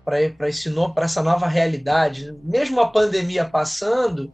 para essa nova realidade. Mesmo a pandemia passando,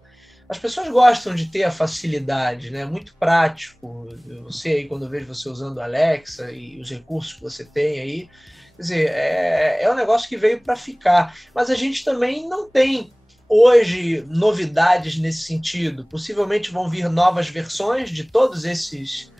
as pessoas gostam de ter a facilidade, né? Muito prático. Você aí, quando eu vejo você usando a Alexa e os recursos que você tem aí, quer dizer, é, é um negócio que veio para ficar. Mas a gente também não tem hoje novidades nesse sentido? Possivelmente vão vir novas versões de todos esses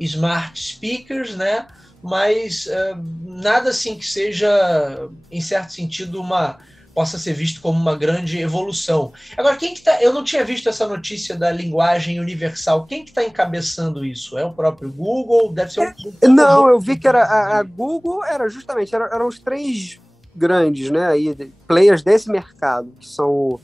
smart speakers, né? Mas uh, nada assim que seja, em certo sentido, uma possa ser visto como uma grande evolução. Agora, quem que tá, eu não tinha visto essa notícia da linguagem universal. Quem que está encabeçando isso? É o próprio Google? Deve ser um... É, não, eu vi que era a, a Google era justamente era, eram os três grandes, né, aí players desse mercado, que são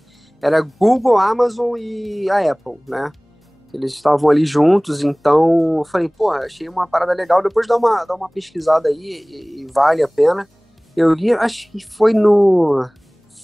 era Google, Amazon e a Apple, né? Eles estavam ali juntos, então eu falei, pô, achei uma parada legal. Depois dá uma, dá uma pesquisada aí e, e vale a pena. Eu li, acho que foi no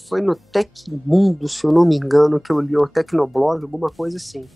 foi no Tecmundo, se eu não me engano, que eu li o Tecnoblog, alguma coisa assim,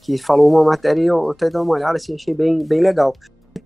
que falou uma matéria e eu até dei uma olhada, assim, achei bem, bem legal.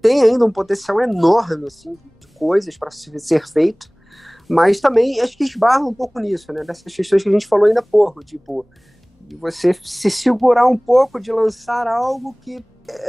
Tem ainda um potencial enorme, assim, de coisas para ser feito, mas também acho que esbarra um pouco nisso, né, dessas questões que a gente falou ainda há pouco, tipo, de você se segurar um pouco de lançar algo que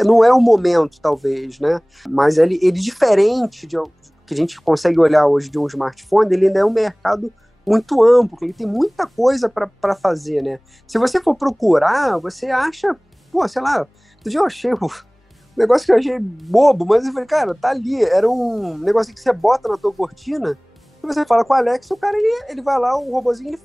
não é o momento, talvez, né, mas ele, ele diferente de que a gente consegue olhar hoje de um smartphone, ele ainda é um mercado muito amplo, ele tem muita coisa para fazer, né? Se você for procurar, você acha, pô, sei lá, dia eu achei um negócio que eu achei bobo, mas eu falei, cara, tá ali, era um negócio que você bota na tua cortina, e você fala com o Alex, o cara, ele, ele vai lá, o robozinho, ele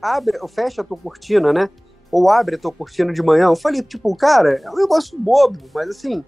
abre, ou fecha a tua cortina, né? Ou abre a tua cortina de manhã. Eu falei, tipo, cara, é um negócio bobo, mas assim,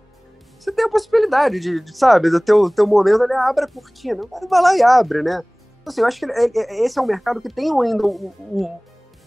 você tem a possibilidade de, de sabe, do teu, teu momento, ele abre a cortina, o cara vai lá e abre, né? Assim, eu acho que esse é um mercado que tem ainda um, um,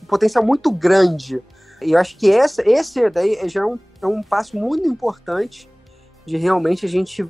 um potencial muito grande. E eu acho que essa, esse daí já é um, é um passo muito importante de realmente a gente,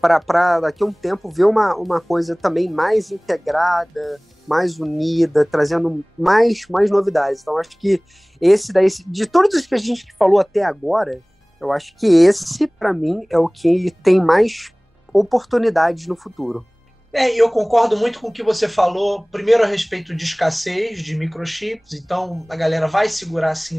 para daqui a um tempo, ver uma, uma coisa também mais integrada, mais unida, trazendo mais, mais novidades. Então, acho que esse daí, de todos os que a gente falou até agora, eu acho que esse, para mim, é o que tem mais oportunidades no futuro. É, eu concordo muito com o que você falou, primeiro a respeito de escassez de microchips, então a galera vai segurar assim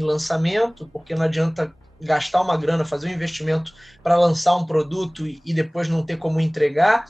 lançamento, porque não adianta gastar uma grana, fazer um investimento para lançar um produto e, depois não ter como entregar.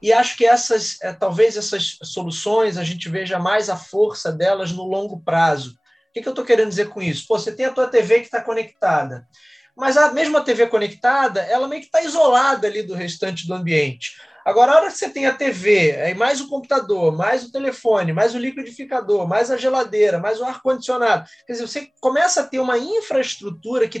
E acho que essas, é, talvez essas soluções, a gente veja mais a força delas no longo prazo. O que, que eu estou querendo dizer com isso? Pô, você tem a tua TV que está conectada, mas a mesma TV conectada, ela meio que está isolada ali do restante do ambiente. Agora, a hora que você tem a TV, mais o computador, mais o telefone, mais o liquidificador, mais a geladeira, mais o ar-condicionado, quer dizer, você começa a ter uma infraestrutura que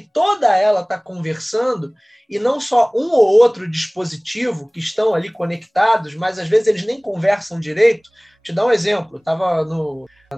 toda ela está conversando e não só um ou outro dispositivo que estão ali conectados, mas às vezes eles nem conversam direito. Vou te dar um exemplo, eu estava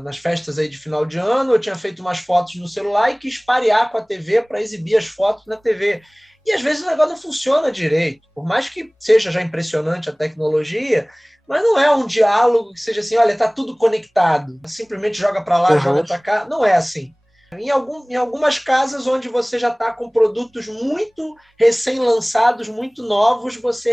nas festas aí de final de ano, eu tinha feito umas fotos no celular e quis parear com a TV para exibir as fotos na TV. E às vezes o negócio não funciona direito. Por mais que seja já impressionante a tecnologia, mas não é um diálogo que seja assim, olha, está tudo conectado. Simplesmente joga para lá, uhum. joga para cá. Não é assim. Em, algum, em algumas casas onde você já está com produtos muito recém-lançados, muito novos, você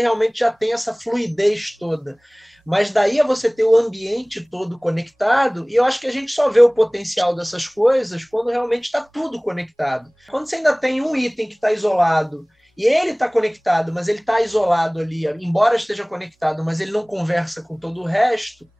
realmente já tem essa fluidez toda. Mas daí a você ter o ambiente todo conectado, e eu acho que a gente só vê o potencial dessas coisas quando realmente está tudo conectado. Quando você ainda tem um item que está isolado e ele está conectado, mas ele está isolado ali, embora esteja conectado, mas ele não conversa com todo o resto,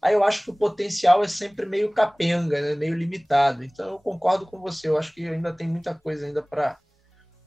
aí eu acho que o potencial é sempre meio capenga, né? meio limitado. Então eu concordo com você, eu acho que ainda tem muita coisa ainda para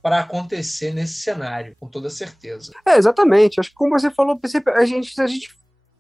para acontecer nesse cenário, com toda certeza. É, exatamente. Acho que como você falou, a gente, a gente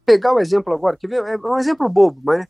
pegar o exemplo agora, que é um exemplo bobo, mas,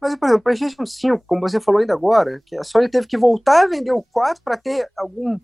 mas por exemplo, PlayStation 5, como você falou ainda agora, que a Sony teve que voltar a vender o 4 para ter algum,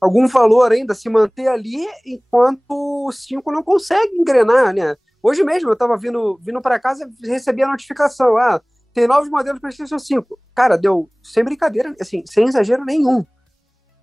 algum valor ainda, se manter ali, enquanto o 5 não consegue engrenar, né? Hoje mesmo eu estava vindo, vindo para casa e recebi a notificação, ah, tem novos modelos PlayStation 5. Cara, deu, sem brincadeira, assim, sem exagero nenhum,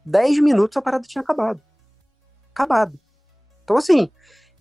10 minutos a parada tinha acabado. Acabado. Então, assim,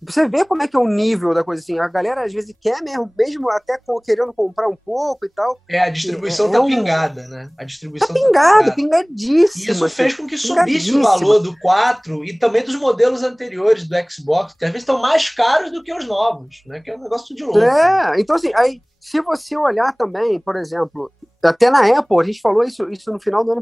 você vê como é que é o nível da coisa assim. A galera às vezes quer mesmo, mesmo até querendo comprar um pouco e tal. É, a distribuição é, tá é um... pingada, né? A distribuição tá pingada, tá pingadíssima. E isso assim, fez com que subisse o valor do 4 e também dos modelos anteriores do Xbox, que às vezes estão mais caros do que os novos, né? Que é um negócio de louco. É, então assim, aí se você olhar também, por exemplo, até na Apple, a gente falou isso, isso no final do ano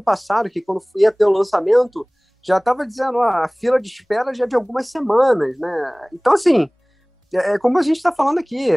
passado, que quando ia ter o lançamento, já estava dizendo, ó, a fila de espera já é de algumas semanas, né? Então, assim, é, é como a gente está falando aqui,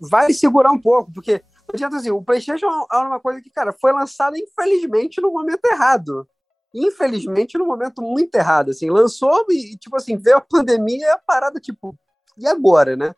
vai segurar um pouco, porque adianta assim, o PlayStation é uma coisa que, cara, foi lançada infelizmente no momento errado. Infelizmente no momento muito errado, assim, lançou e tipo assim, veio a pandemia e a parada tipo, e agora, né?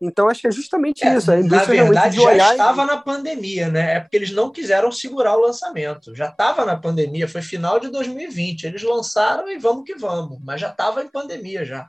Então acho que é justamente é, isso. A na verdade, já estava e... na pandemia, né? É porque eles não quiseram segurar o lançamento. Já estava na pandemia, foi final de 2020. Eles lançaram e vamos que vamos, mas já estava em pandemia já.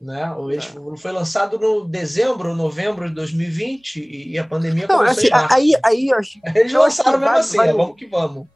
Né? Eles, é. Foi lançado no dezembro, novembro de 2020 e a pandemia não, começou assim, aí, aí acho, Eles lançaram mesmo assim, vai, vamos que vamos.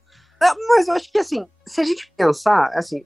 É, mas eu acho que assim, se a gente pensar, assim,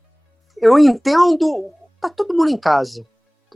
eu entendo, tá todo mundo em casa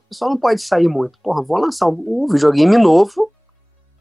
pessoal não pode sair muito. Porra, vou lançar um, videogame novo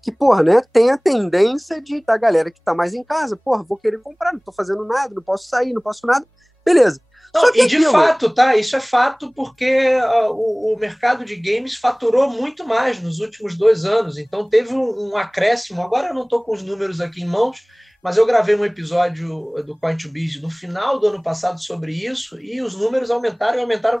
que, porra, né, tem a tendência de da galera que tá mais em casa, porra, vou querer comprar, não tô fazendo nada, não posso sair, não posso nada, beleza. Não, e de fato, tá? Isso é fato porque uh, o, o, mercado de games faturou muito mais nos últimos dois anos. Então teve um, um acréscimo. Agora eu não estou com os números aqui em mãos, mas eu gravei um episódio do Coin to Biz no final do ano passado sobre isso e os números aumentaram e aumentaram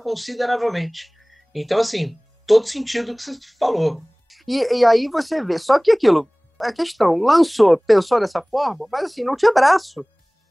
consideravelmente. Então, assim, todo sentido que você falou. E, e aí você vê, só que aquilo, a questão, lançou, pensou dessa forma, mas assim, não tinha braço.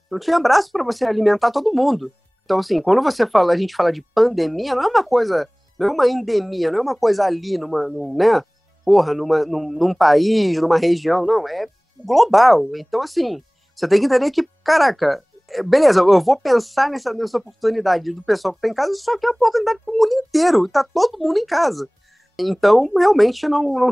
Não tinha braço para você alimentar todo mundo. Então, assim, quando você fala, a gente fala de pandemia, não é uma coisa, não é uma endemia, não é uma coisa ali, numa, num, né? Porra, numa, num, num país, numa região, não, é global. Então, assim, você tem que entender que, caraca, beleza, eu vou pensar nessa, nessa oportunidade do pessoal que está em casa, só que é oportunidade para o mundo inteiro, está todo mundo em casa. Então, realmente não, não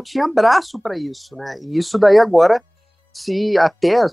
tinha braço para isso, né? E isso daí agora, se até,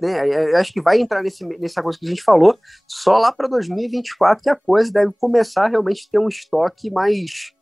né, acho que vai entrar nesse, nessa coisa que a gente falou, só lá para 2024 que a coisa deve começar a realmente ter um estoque mais,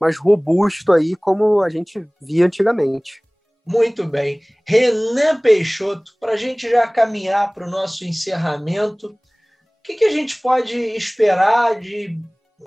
mais robusto aí, como a gente via antigamente. Muito bem. Renan Peixoto, para a gente já caminhar para o nosso encerramento, o que, que a gente pode esperar de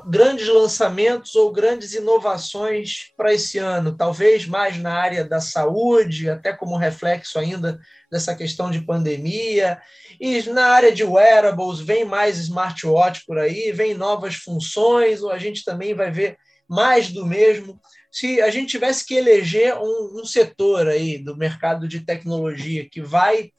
grandes lançamentos ou grandes inovações para esse ano? Talvez mais na área da saúde, até como reflexo ainda dessa questão de pandemia. E na área de wearables, vem mais smartwatch por aí, vem novas funções, ou a gente também vai ver mais do mesmo se a gente tivesse que eleger um, um, setor aí do mercado de tecnologia que vai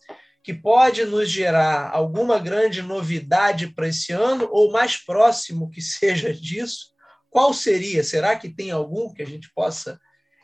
que pode nos gerar alguma grande novidade para esse ano ou mais próximo que seja disso, qual seria? Será que tem algum que a gente possa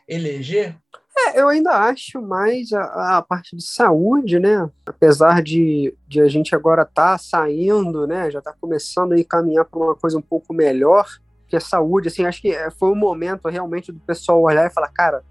eleger? É, eu ainda acho mais a, a, parte de saúde, né? Apesar de, de a gente agora estar tá saindo, né? Já está começando a caminhar para uma coisa um pouco melhor que a saúde, assim, acho que é, foi um momento realmente do pessoal olhar e falar, cara,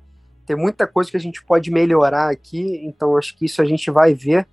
tem muita coisa que a gente pode melhorar aqui, então acho que isso a gente vai ver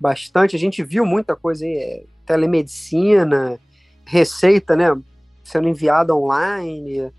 bastante. A gente viu muita coisa aí, é, telemedicina, receita, né, sendo enviada online.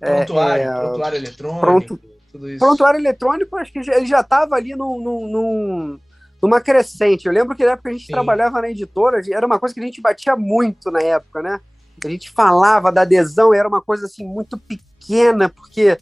É, prontuário, é, prontuário eletrônico, pronto, tudo isso. Prontuário eletrônico, acho que ele já estava ali num, num, numa crescente. Eu lembro que na época a gente Sim. trabalhava na editora, era uma coisa que a gente batia muito na época, né? A gente falava da adesão, era uma coisa assim muito pequena, porque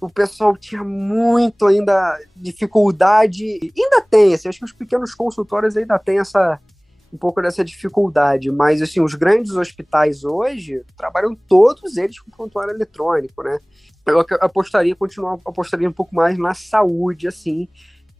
o pessoal tinha muito ainda dificuldade, ainda tem, assim, acho que os pequenos consultórios ainda têm essa um pouco dessa dificuldade, mas assim, os grandes hospitais hoje trabalham todos eles com prontuário eletrônico, né? Eu apostaria, continuar apostaria um pouco mais na saúde, assim,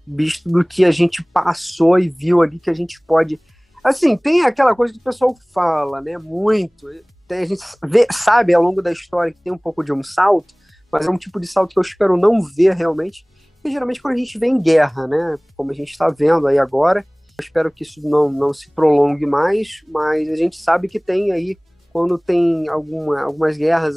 visto do que a gente passou e viu ali que a gente pode assim, tem aquela coisa que o pessoal fala, né, muito, tem, a gente vê, sabe ao longo da história que tem um pouco de um salto, mas é um tipo de salto que eu espero não ver realmente. E geralmente quando a gente vê em guerra, né? Como a gente está vendo aí agora. Eu espero que isso não, não se prolongue mais, mas a gente sabe que tem aí, quando tem alguma, algumas guerras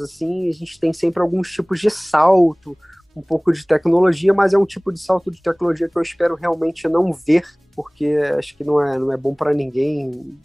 assim, a gente tem sempre alguns tipos de salto, um pouco de tecnologia, mas é um tipo de salto de tecnologia que eu espero realmente não ver, porque acho que não é, não é bom para ninguém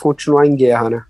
continuar em guerra, né?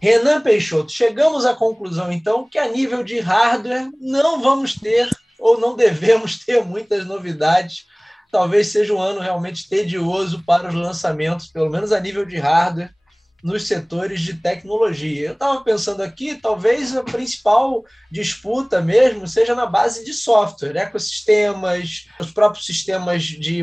Renan Peixoto, chegamos à conclusão, então, que a nível de hardware não vamos ter ou não devemos ter muitas novidades. Talvez seja um ano realmente tedioso para os lançamentos, pelo menos a nível de hardware nos setores de tecnologia. Eu estava pensando aqui, talvez a principal disputa mesmo seja na base de software, ecossistemas, os próprios sistemas de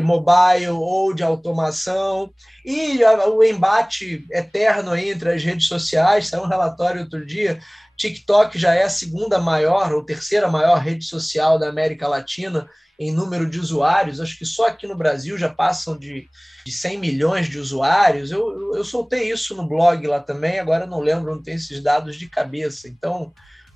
mobile ou de automação, e o embate eterno entre as redes sociais. Saiu um relatório outro dia. TikTok já é a segunda maior ou terceira maior rede social da América Latina em número de usuários, acho que só aqui no Brasil já passam de, de 100 milhões de usuários. Eu, eu, soltei isso no blog lá também, agora não lembro, não tenho esses dados de cabeça. Então,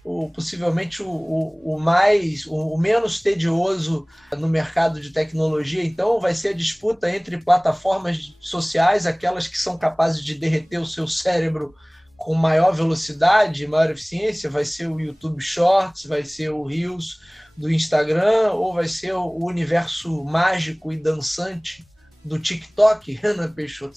o, possivelmente o, o, o mais, o, o, menos tedioso no mercado de tecnologia, então, vai ser a disputa entre plataformas sociais, aquelas que são capazes de derreter o seu cérebro com maior velocidade, maior eficiência, vai ser o YouTube Shorts, vai ser o Reels do Instagram, ou vai ser o universo mágico e dançante do TikTok, Ana Peixoto?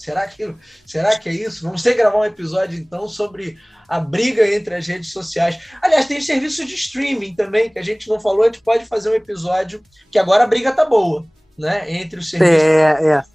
Será que, será que é isso? Vamos ter que gravar um episódio, então, sobre a briga entre as redes sociais. Aliás, tem serviço de streaming também, que a gente não falou, a gente pode fazer um episódio, que agora a briga tá boa, né? Entre os serviços. É, é.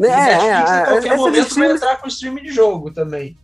É, Netflix, é, em qualquer momento, vai entrar com streaming de jogo também.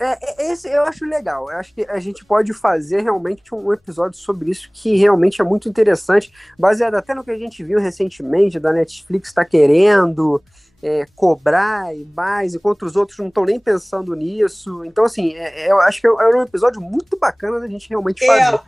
É, é, esse eu acho legal. Eu acho que a gente pode fazer realmente um episódio sobre isso que realmente é muito interessante, baseado até no que a gente viu recentemente da Netflix está querendo é, cobrar e mais, enquanto os outros não estão nem pensando nisso. Então, assim, é, é eu acho que é, é um episódio muito bacana da gente realmente fazer.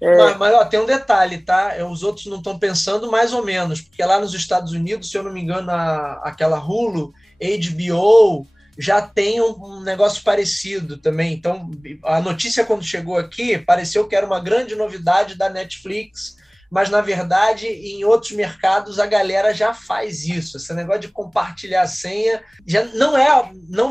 Mas, mas ó, tem um detalhe, tá? Os outros não estão pensando mais ou menos, porque lá nos Estados Unidos, se eu não me engano, a, aquela Hulu, HBO já tem um, negócio parecido também. Então, a notícia quando chegou aqui pareceu que era uma grande novidade da Netflix, mas na verdade em outros mercados a galera já faz isso. Esse negócio de compartilhar a senha já não é, não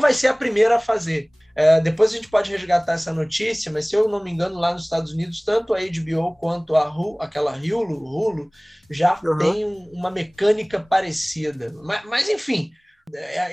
vai ser a primeira a fazer. É, depois a gente pode resgatar essa notícia, mas se eu não me engano, lá nos Estados Unidos, tanto a HBO quanto a Hulu, aquela Hulu, Hulu já uhum. tem uma mecânica parecida. Mas, mas enfim,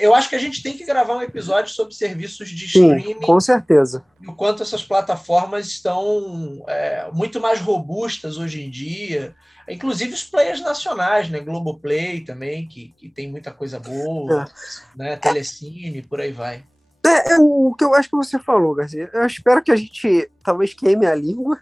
eu acho que a gente tem que gravar um episódio sobre serviços de Sim, streaming. Com certeza. E o quanto essas plataformas estão é, muito mais robustas hoje em dia. Inclusive os players nacionais, né? Globoplay também, que, que tem muita coisa boa, é. né? Telecine, por aí vai. É, é, o que eu acho que você falou, Garcia. Eu espero que a gente talvez queime a língua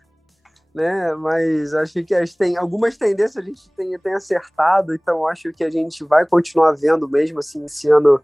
né? Mas acho que as tem algumas tendências a gente tem, tem acertado, então acho que a gente vai continuar vendo mesmo assim esse ano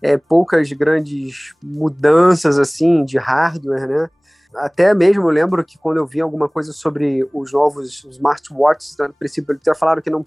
é, poucas grandes mudanças assim de hardware, né? Até mesmo lembro que quando eu vi alguma coisa sobre os novos smartwatches, no princípio eles falaram que não,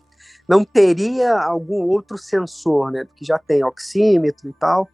não teria algum outro sensor, né? Porque já tem oxímetro e tal.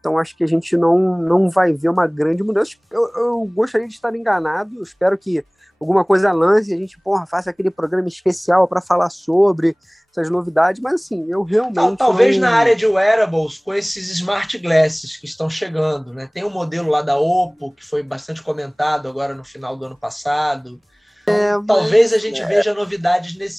Então acho que a gente não, não vai ver uma grande mudança. Eu, eu gostaria de estar enganado, espero que alguma coisa lance e a gente, porra, faça aquele programa especial para falar sobre essas novidades, mas assim, eu realmente. Talvez não... na área de wearables, com esses smart glasses que estão chegando, né? Tem um modelo lá da Oppo, que foi bastante comentado agora no final do ano passado. É, mas... Talvez a gente é. veja novidades nesse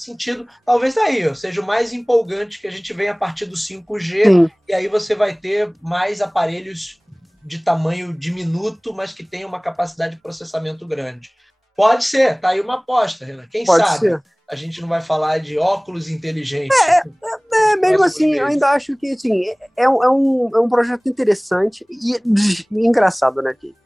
sentido. Talvez aí seja o mais empolgante que a gente vem a partir do 5G, Sim. e aí você vai ter mais aparelhos de tamanho diminuto, mas que tenham uma capacidade de processamento grande. Pode ser, tá aí uma aposta, Renan. Quem Pode sabe? Ser. A gente não vai falar de óculos inteligentes. É, é, é mesmo assim, eu ainda acho que assim, é, é, um, é um projeto interessante e, e, engraçado, né? Que,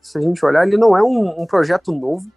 se a gente olhar, ele não é um, um projeto novo,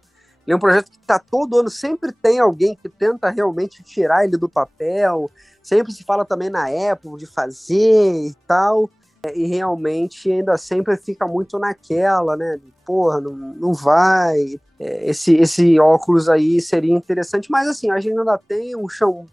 ele é um projeto que está todo ano, sempre tem alguém que tenta realmente tirar ele do papel, sempre se fala também na Apple de fazer e tal, e realmente ainda sempre fica muito naquela, né? Porra, não, não vai é, esse, esse óculos aí seria interessante, mas assim, a gente ainda tem um chão,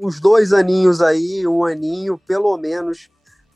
uns dois aninhos aí, um aninho, pelo menos,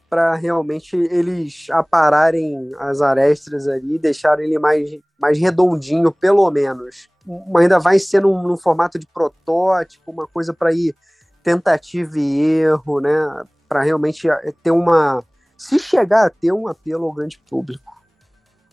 para realmente eles apararem as arestas ali, deixarem ele mais, mais redondinho, pelo menos. Ainda vai ser num, num formato de protótipo, uma coisa para ir tentativa e erro, né? Para realmente ter uma. Se chegar a ter um apelo ao grande público.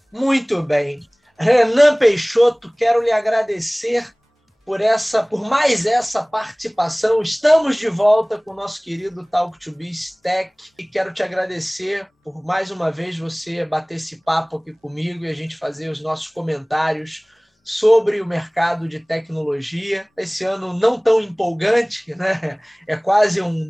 Muito bem. Renan Peixoto, quero lhe agradecer por essa, por mais essa participação. Estamos de volta com o nosso querido Talk to Biz Tech e quero te agradecer por mais uma vez você bater esse papo aqui comigo e a gente fazer os nossos comentários sobre o mercado de tecnologia. Esse ano não tão empolgante, né? É quase um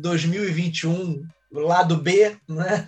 2021 lado B, né?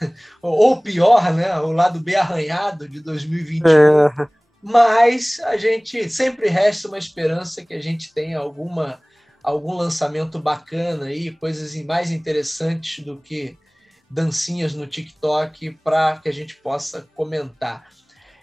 ou pior, né? o lado B arranhado de 2021. É. Mas a gente sempre resta uma esperança que a gente tenha alguma algum lançamento bacana aí, coisas mais interessantes do que dancinhas no TikTok para que a gente possa comentar.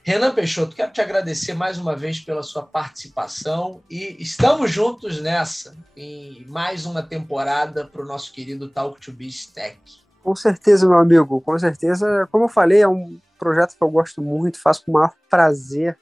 Renan Peixoto, quero te agradecer mais uma vez pela sua participação e estamos juntos nessa, em mais uma temporada para o nosso querido Talk to Biz Tech. Com certeza, meu amigo, com certeza. Como eu falei, é um projeto que eu gosto muito, faço com o maior prazer,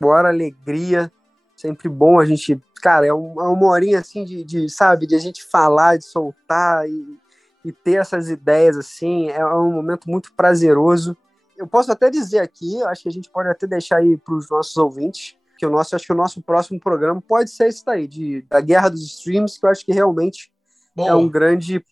maior alegria. Sempre bom a gente, cara, é, é uma horinha assim de, de, sabe, de a gente falar, de soltar e, e ter essas ideias assim. É um momento muito prazeroso eu posso até dizer aqui, acho que a gente pode até deixar aí para os nossos ouvintes, que o nosso, acho que o nosso próximo programa pode ser esse daí, de, da guerra dos streams, que eu acho que realmente Bom. é um grande,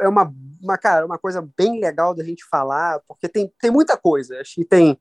é uma, uma, cara, uma coisa bem legal da gente falar, porque tem, tem muita coisa, acho que tem,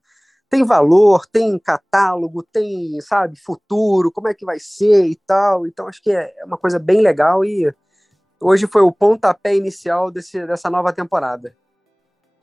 tem valor, tem catálogo, tem, sabe, futuro, como é que vai ser e tal, então acho que é, é uma coisa bem legal e hoje foi o pontapé inicial desse, dessa nova temporada.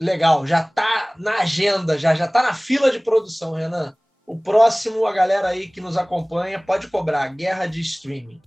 Legal, já está na agenda, já já tá na fila de produção, Renan. O próximo, a galera aí que nos acompanha, pode cobrar Guerra de Streaming.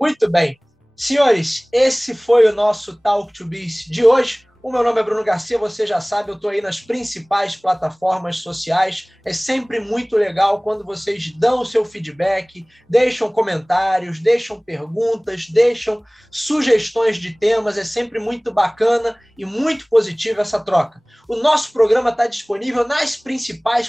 Muito bem. Senhores, esse foi o nosso Talk to Biz de hoje. O meu nome é Bruno Garcia, você já sabe, eu estou aí nas principais plataformas sociais. É sempre muito legal quando vocês dão o seu feedback, deixam comentários, deixam perguntas, deixam sugestões de temas. É sempre muito bacana e muito positiva essa troca. O nosso programa está disponível nas principais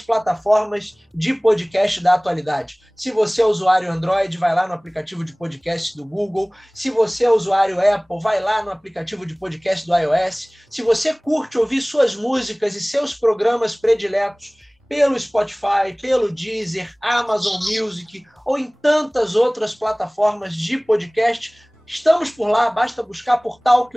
plataformas de podcast da atualidade. Se você é usuário Android, vai lá no aplicativo de podcast do Google. Se você é usuário Apple, vai lá no aplicativo de podcast do iOS. Se você curte ouvir suas músicas e seus programas prediletos pelo Spotify, pelo Deezer, Amazon Music ou em tantas outras plataformas de podcast, estamos por lá. Basta buscar por Talk,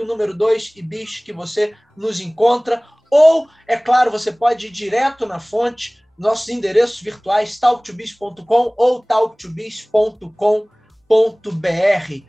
o número 2 e Bis que você nos encontra. Ou, é claro, você pode ir direto na fonte nossos endereços virtuais talktobis.com ou talktobis.com.br.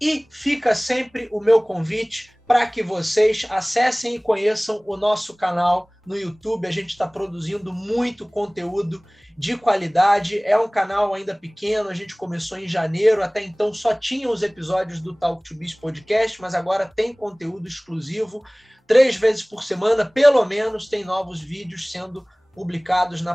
E fica sempre o meu convite para que vocês acessem e conheçam o nosso canal no YouTube. A gente está produzindo muito conteúdo de qualidade. É um canal ainda pequeno, a gente começou em janeiro, até então só tinha os episódios do Talk to Biz Podcast, mas agora tem conteúdo exclusivo. Três vezes por semana, pelo menos, tem novos vídeos sendo publicados na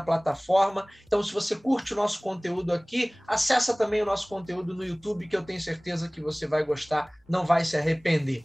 plataforma. Então, se você curte o nosso conteúdo aqui, acessa também o nosso conteúdo no YouTube, que eu tenho certeza que você vai gostar, não vai se arrepender.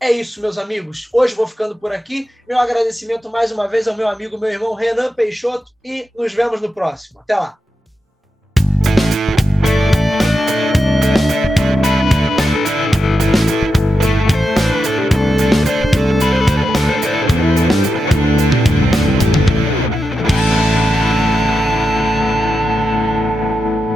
É isso, meus amigos. Hoje vou ficando por aqui. Meu agradecimento mais uma vez ao meu amigo, meu irmão Renan Peixoto, e nos vemos no próximo. Até lá!